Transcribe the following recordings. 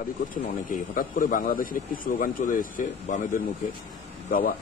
দাবি করছেন অনেকেই। হঠাৎ করে বাংলাদেশের একটি স্লোগান চলে এসছে বামেদের মুখে।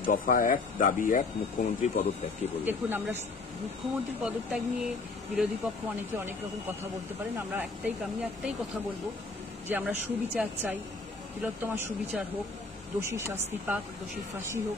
দফা- এক, দাবি এক, মুখ্যমন্ত্রী পদত্যাগ। কি বলবেন? দেখুন, আমরা মুখ্যমন্ত্রীর পদত্যাগ নিয়ে বিরোধী পক্ষ অনেকে অনেক রকম কথা বলতে পারেন। আমরা একটাই আমি একটাই কথা বলব যে আমরা সুবিচার চাই। তিলোত্তমা সুবিচার হোক, দোষী শাস্তি পাক দোষীর ফাঁসি হোক।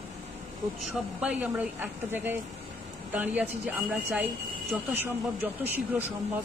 তো সবাই আমরা একটা জায়গায় দাঁড়িয়ে আছি যে আমরা চাই যত সম্ভব, যত শীঘ্র সম্ভব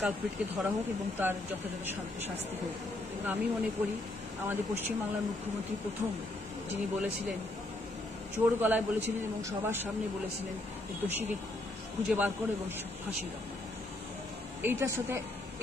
কালপ্রিটকে ধরা হোক এবং তার যথাযথ শাস্তি হোক। এবং আমি মনে করি, আমাদের পশ্চিমবাংলার মুখ্যমন্ত্রী প্রথম যিনি বলেছিলেন, চোর গলায় বলেছিলেন এবং সবার সামনে বলেছিলেন দোষীকে খুঁজে বার করো এবং ফাঁসি দাও। এইটার সাথে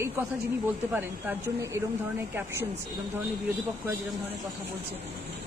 এই কথা যিনি বলতে পারেন, তার জন্য এরম ধরনের ক্যাপশনস এরম ধরনের বিরোধী পক্ষরা যেরকম ধরনের কথা বলছে,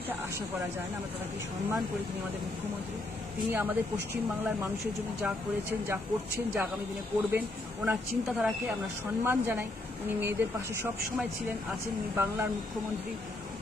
এটা আশা করা যায় না। আমরা তাকে সম্মান করি, তিনি আমাদের মুখ্যমন্ত্রী। তিনি আমাদের পশ্চিমবাংলার মানুষের জন্য যা করেছেন, যা করছেন, যা আগামী দিনে করবেন, ওনার চিন্তাধারাকে আমরা সম্মান জানাই। উনি মেয়েদের পাশে সব সময় ছিলেন, আছেন, উনি বাংলার মুখ্যমন্ত্রী।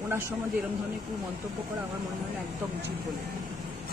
ওনার সম্বন্ধে এরম ধরনের কোনো মন্তব্য করা আমার মনে হয় একদম উচিত বলে।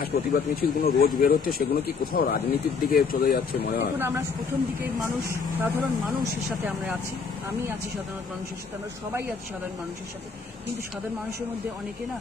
আজ প্রতিবাদ মিছিলগুলো রোজ বের হচ্ছে সেগুলো কি কোথাও রাজনীতির দিকে চলে যাচ্ছে মনে হয় আমরা প্রথম দিকে মানুষ, সাধারণ মানুষের সাথে আমরা আছি। আমি আছি সাধারণ মানুষের সাথে, আমরা সবাই আছি সাধারণ মানুষের সাথে। কিন্তু সাধারণ মানুষের মধ্যে অনেকে না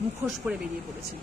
মুখোশ পরে বেরিয়ে পড়েছে।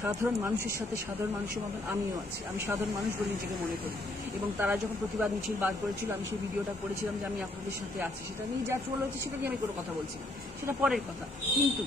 সাধারণ মানুষের সাথে সাধারণ মানুষের মতন আমিও আছি। আমি সাধারণ মানুষ বলে নিজেকে মনে করি। এবং তারা যখন প্রতিবাদ মিছিল বার করেছিল, আমি সেই ভিডিওটা করেছিলাম যে আমি আপনাদের সাথে আছি। সেটা নিয়ে যা ট্রোল হচ্ছে, সেটা নিয়ে আমি কোনো কথা বলছি সেটা পরের কথা। কিন্তু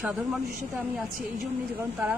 সাধারণ মানুষের সাথে আমি আছি এই জন্যই কারণ তারা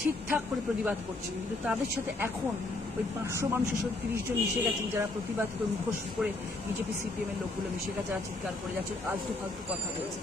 ঠিকঠাক করে প্রতিবাদ করছেন, কিন্তু তাদের সাথে এখন ওই পাঁচশো মানুষের সাথে তিরিশ জন মিশে গেছেন যারা প্রতিবাদ করে মুখোশ করে বিজেপি সিপিএম এর লোকগুলো মিশে গেছে যারা চিৎকার করে যাচ্ছে, আলতু ফালতু কথা বলছে।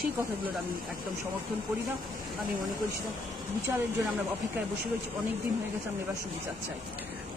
সেই কথাগুলোর আমি একদম সমর্থন করি না। আমি মনে করি সেটা বিচারের জন্য আমরা অপেক্ষায় বসে রয়েছি। অনেক দিন হয়ে গেছে, আমরা এবার সুবিচার চাই।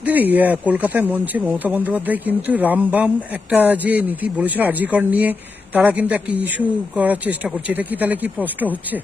দিদি কলকাতায় মঞ্চে মমতা বন্দ্যোপাধ্যায় কিন্তু রামবাম একটা যে নীতি বলেছিল আরজিকর নিয়ে, তারা কিন্তু একটা ইস্যু করার চেষ্টা করছে। এটা কি তাহলে কি স্পষ্ট হচ্ছে?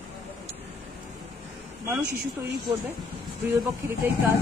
মানুষ ইস্যু তৈরি করবে, বিরোধী পক্ষের এটাই কাজ।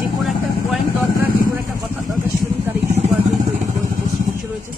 যে কোনো একটা পয়েন্ট দরকার, যে কোনো একটা কথা দরকার, সেখানে তারা ইস্যু করার জন্য তৈরি করে বসে রয়েছে।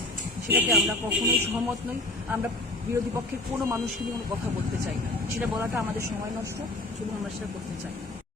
সেটাকে আমরা কখনোই সহমত নই। আমরা বিরোধী পক্ষের কোনো মানুষকে নিয়ে কোনো কথা বলতে চাই না। সেটা বলাটা আমাদের সময় নষ্ট শুধু আমরা সেটা করতে চাই।